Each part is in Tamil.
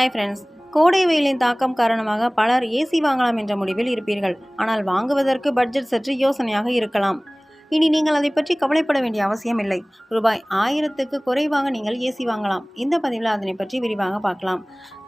ஹாய் ஃப்ரெண்ட்ஸ் கோடை வெயிலின் தாக்கம் காரணமாக பலர் ஏசி வாங்கலாம் என்ற முடிவில் இருப்பீர்கள். ஆனால் வாங்குவதற்கு பட்ஜெட் சற்று யோசனையாக இருக்கலாம். இனி நீங்கள் அதை பற்றி கவலைப்பட வேண்டிய அவசியம் இல்லை. ரூபாய் ஆயிரத்துக்கு குறைவாக நீங்கள் ஏசி வாங்கலாம். இந்த பதிவில் அதனை பற்றி விரிவாக பார்க்கலாம்.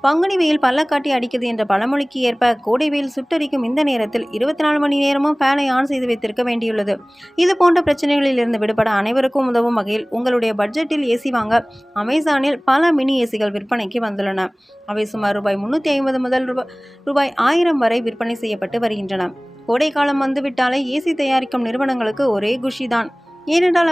பங்குனி வெயில் பள்ளக்காட்டி அடிக்குது என்ற பழமொழிக்கு ஏற்ப கோடை வெயில் சுட்டரிக்கும் இந்த நேரத்தில் இருபத்தி நாலு மணி நேரமும் ஃபேனை ஆன் செய்து வைத்திருக்க வேண்டியுள்ளது. இது போன்ற பிரச்சனைகளில் இருந்து விடுபட அனைவருக்கும் உதவும் வகையில் உங்களுடைய பட்ஜெட்டில் ஏசி வாங்க அமேசானில் பல மினி ஏசிகள் விற்பனைக்கு வந்துள்ளன. அவை சுமார் ரூபாய் முன்னூற்றி ஐம்பது முதல் ரூபாய் ரூபாய் ஆயிரம் வரை விற்பனை செய்யப்பட்டு வருகின்றன. கோடைக்காலம் வந்துவிட்டாலே ஏசி தயாரிக்கும் நிறுவனங்களுக்கு ஒரே குஷி தான் ஏனென்றால்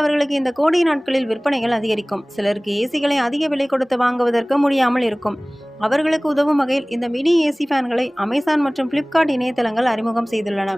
அவர்களுக்கு இந்த கோடை நாட்களில் விற்பனைகள் அதிகரிக்கும். சிலருக்கு ஏசிகளை அதிக விலை கொடுத்து வாங்குவதற்கு முடியாமல் இருக்கும். அவர்களுக்கு உதவும் வகையில் இந்த மினி ஏசி ஃபேன்களை அமேசான் மற்றும் ஃப்ளிப்கார்ட் இணையதளங்கள் அறிமுகம் செய்துள்ளன.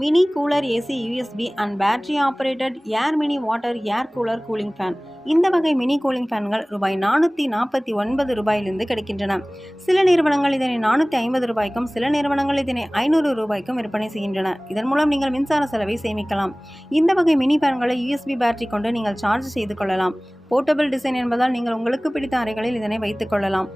Mini cooler AC USB and battery operated air mini water air cooler cooling fan இந்த வகை மினி கூலிங் ஃபேன்கள் ரூபாய் நானூற்றி நாற்பத்தி ஒன்பது ரூபாயிலிருந்து கிடைக்கின்றன. சில நிறுவனங்கள் இதனை நானூற்றி ஐம்பது ரூபாய்க்கும் சில நிறுவனங்கள் இதனை ஐநூறு ரூபாய்க்கும் விற்பனை செய்கின்றன. இதன் மூலம் நீங்கள் மின்சார செலவை சேமிக்கலாம். இந்த வகை மினி ஃபேன்களை யூஎஸ்பி பேட்டரி கொண்டு நீங்கள் சார்ஜ் செய்து கொள்ளலாம். போர்ட்டபிள் டிசைன் என்பதால் நீங்கள் உங்களுக்கு பிடித்த அறைகளில் இதனை வைத்துக் கொள்ளலாம்.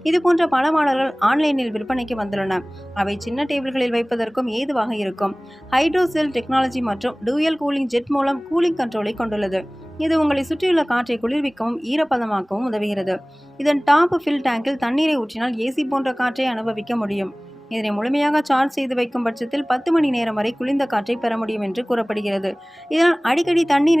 இது போன்ற பல மாடல்கள் ஆன்லைனில் விற்பனைக்கு வந்துள்ளன. அவை சின்ன டேபிள்களில் வைப்பதற்கும் ஏதுவாக இருக்கும். ஹைட்ரோசெல் டெக்னாலஜி மற்றும் டூயல் கூலிங் ஜெட் மூலம் கூலிங் கண்ட்ரோலை கொண்டுள்ளது. இது உங்களை சுற்றியுள்ள காற்றை குளிர்விக்கவும் ஈரப்பதமாக்கவும் உதவுகிறது. இதன் டாப் ஃபில் டேங்கில் தண்ணீரை ஊற்றினால் ஏசி போன்ற காற்றை அனுபவிக்க முடியும். இதனை முழுமையாக சார்ஜ் செய்து வைக்கும் பட்சத்தில் பத்து மணி நேரம் வரை குளிர்ந்த காற்றை பெற முடியும் என்று கூறப்படுகிறது. இதனால் அடிக்கடி தண்ணீர்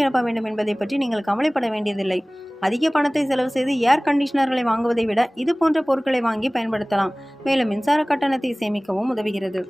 நிரப்ப வேண்டும் என்பதை பற்றி நீங்கள் கவலைப்பட வேண்டியதில்லை. அதிக பணத்தை செலவு செய்து ஏர் கண்டிஷனர்களை வாங்குவதை விட இது போன்ற பொருட்களை வாங்கி பயன்படுத்தலாம். மேலும் மின்சார கட்டணத்தை சேமிக்கவும் உதவுகிறது.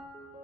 you